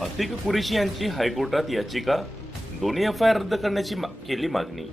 अतिक कुरेशी यांची हायकोर्टात याचिका दोन्ही एफ आय आर रद्द करण्याची मा- केली मागणी.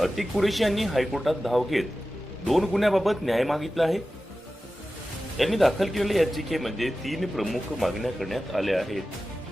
अतिक कुरेशी यांनी हायकोर्टात धाव घेत दोन गुन्ह्याबाबत न्याय मागितला आहे. त्यांनी दाखल केलेल्या याचिकेमध्ये तीन प्रमुख मागण्या करण्यात आल्या आहेत.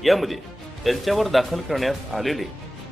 यामध्ये त्यांच्यावर दाखल करण्यात आलेले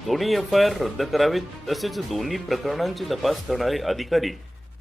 दोन्ही एफ आय आर रद्द करावेत तसेच दोन्ही प्रकरणांची तपास करणारे अधिकारी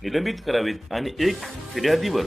निलंबित करावेत आणि एक फिर्यादीवर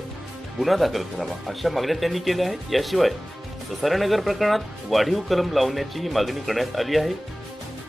गुन्हा दाखल करावा अशा मागण्या त्यांनी केल्या आहेत. याशिवाय ससारेनगर प्रकरणात वाढीव कलम लावण्याचीही मागणी करण्यात आली आहे.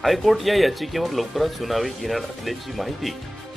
हायकोर्ट या याचिकेवर लवकरच सुनावणी घेणार असल्याची माहिती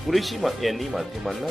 कुरेशी मा- यांनी माध्यमांना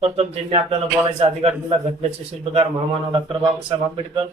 प्रथम ज्यांनी आपल्याला बोलायचा अधिकार दिला. घटनेचे शिल्पकार महामानव डॉक्टर बाबासाहेब आंबेडकर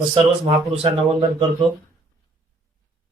व सर्वच महापुरुषांना वंदन करतो.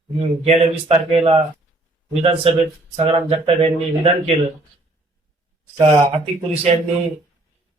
हम्म, गेल्या वीस तारखेला विधानसभेत संग्राम जगताप यांनी विधान केलं. का अतिक पुरुष यांनी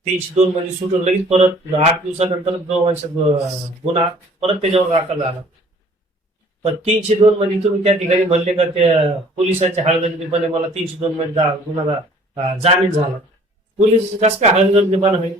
तीनशे दोन मध्ये सुटून लगेच परत आठ दिवसानंतर गोवंश गुन्हा परत त्याच्यावर दाखल झाला. पण तीनशे दोन मध्ये तुम्ही त्या ठिकाणी म्हणले का ते पोलिसांच्या हळगर्जीपणे मला तीनशे दोन मध्ये गुन्हा जामीन झाला. पोलीस कसं काय हलगर्जीपणा होईल?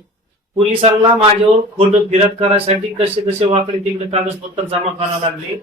पोलिसांना माझ्यावर खोट फिरत करायसाठी कसे कसे वाकडे तिकडे कागदपत्र जमा करायला लागले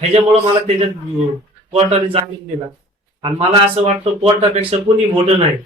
ह्याच्यामुळे मला त्याच्यात कोर्टाने जामीन दिला. आणि मला असं वाटतं कोर्टापेक्षा कुणी मोठं नाही.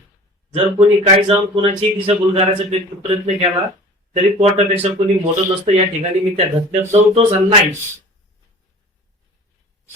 जर कोणी काही जाऊन कोणाची दिशा गुलगाराचा प्रयत्न केला तरी कोर्टापेक्षा कोणी मोठं नसतं. या ठिकाणी मी त्या घटनेत जाऊतोच आणि नाही.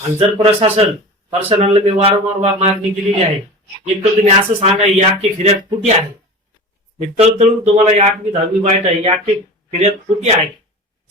आणि जर प्रशासन प्रशासनाला मी वारंवार वा- मागणी केलेली आहे. एक तर तुम्ही असं सांगा ही अख्खी फिर्याद कुठे आहे? मी तळतळून तुम्हाला या आठवी दहावी वाईट आहे. या अख्खी फिर्याद कुठे आहे?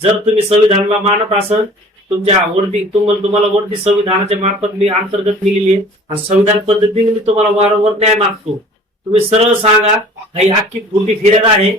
जर तुम्ही संविधानाला मानत असाल तुमच्या वरती तुम्हाला तुम्हाला वरती संविधानाच्या मार्फत मी अंतर्गत दिलेली आहे. आणि संविधान पद्धतीने मी तुम्हाला वारंवार न्याय मागतो. तुम्ही सरळ सांगा ही अख्खी गुंडी फिरायला आहे.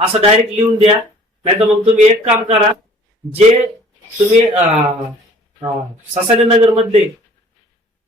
असं डायरेक्ट लिहून द्या. नाही तर मग तुम्ही एक काम करा जे तुम्ही ससाने मधले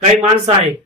काही माणसं आहेत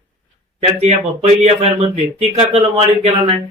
त्यात या पहिली एफ आय आर मधले ती का कलम वाढीव केला नाही?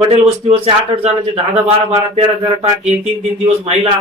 पटेल वस्तीवरचे आठ आठ जणांचे दहा दहा बारा बारा तेरा तेरा टाके तीन तीन दिवस महिला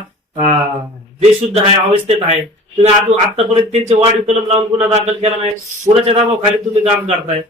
बेशुद्ध आहे अवस्थेत आहे. तुम्ही आतापर्यंत त्यांचे वाढीव कलम लावून गुन्हा दाखल केला नाही. कुणाच्या दाबाखाली तुम्ही काम करताय?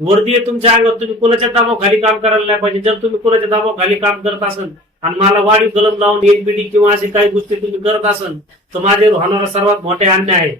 वर्दी आहे तुमच्या अंगावर तुम्ही कुणाच्या दाबाखाली काम करायला नाही पाहिजे. जर तुम्ही कुणाच्या दाबाखाली काम करत असाल आणि मला वाढीव कलम लावून एक एनपीडी किंवा अशी काही गोष्टी तुम्ही करत असाल तर माझ्यावर होणारा सर्वात मोठे अन्याय आहे.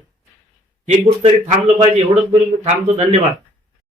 हे तरी थांबलं पाहिजे एवढंच बोलून मी थांबतो. धन्यवाद.